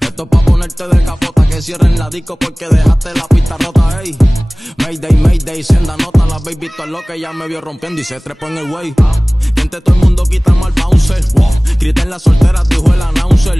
Esto es pa' ponerte de capota que cierren la disco porque dejaste la pista rota, ey. Mayday, Mayday, senda nota, la baby visto lo que ya me vio rompiendo y se trepó en el way. Gente, todo el mundo quita mal bouncer. Wow. en la soltera, dijo el announcer.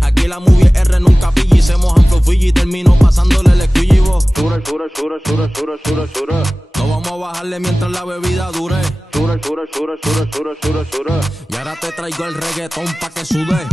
Aquí la movie R nunca pilla se mojan flofilla y termino pasándole el esquillo sura, sura, sura, sura, sura, sura. No vamos a bajarle mientras la bebida dure. Sura, sura, sura, sura, sura, sura, sura. Y ahora te traigo el reggaetón pa' que sude.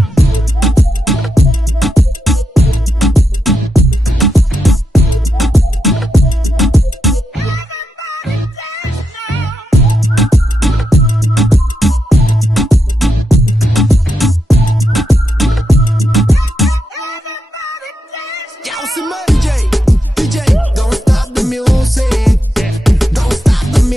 House and Mary J.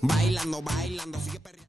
bailando, bailando, sigue perdiendo.